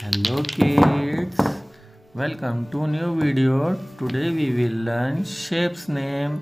Hello kids, welcome to new video. Today we will learn shapes name.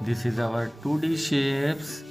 This is our 2D shapes.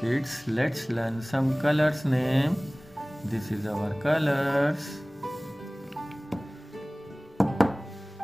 Kids, let's learn some colors name. This is our colors.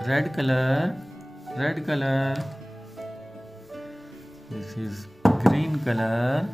Red color, red color. This is green color,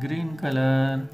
green color.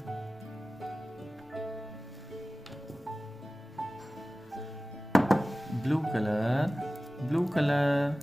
Blue color blue color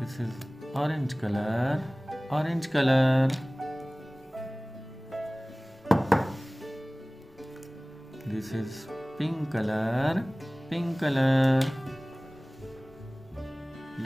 this is orange color orange color this is pink color pink color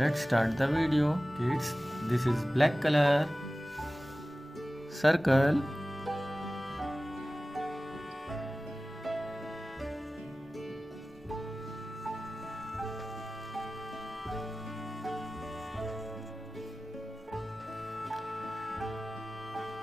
let's start the video kids this is black color circle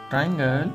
triangle.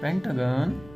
Pentagon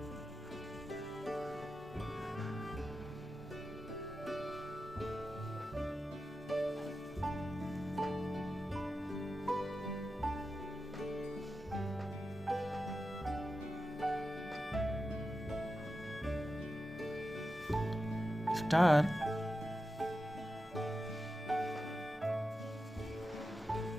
star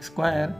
square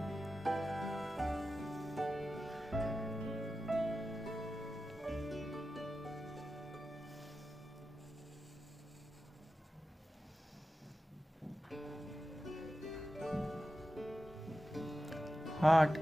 heart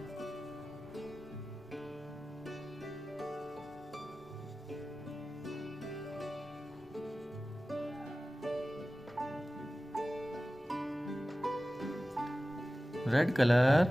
red color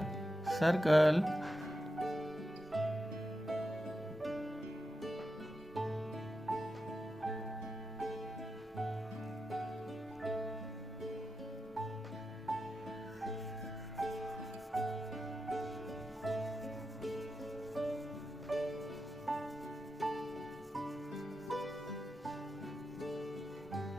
circle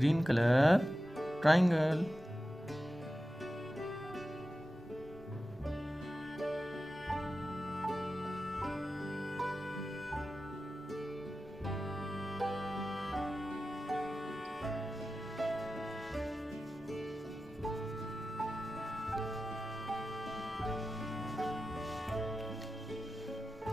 green color triangle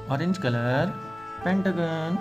orange color pentagon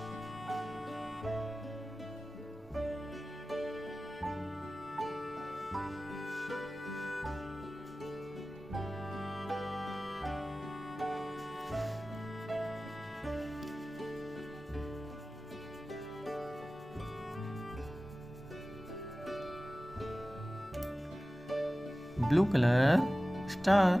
blue color star.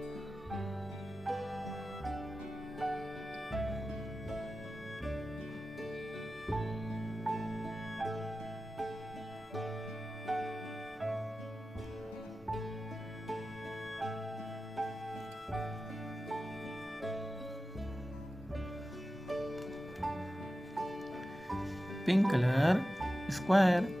Pink color square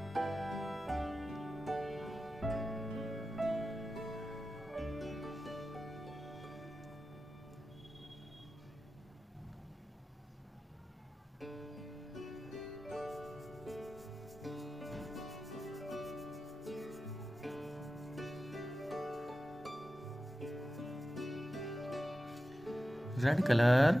red colour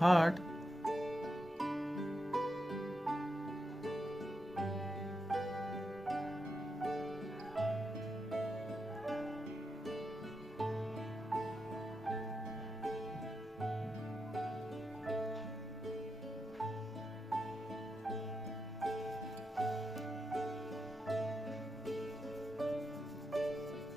heart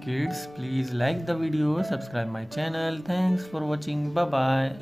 Kids, please like the video, subscribe my channel. Thanks for watching. Bye bye.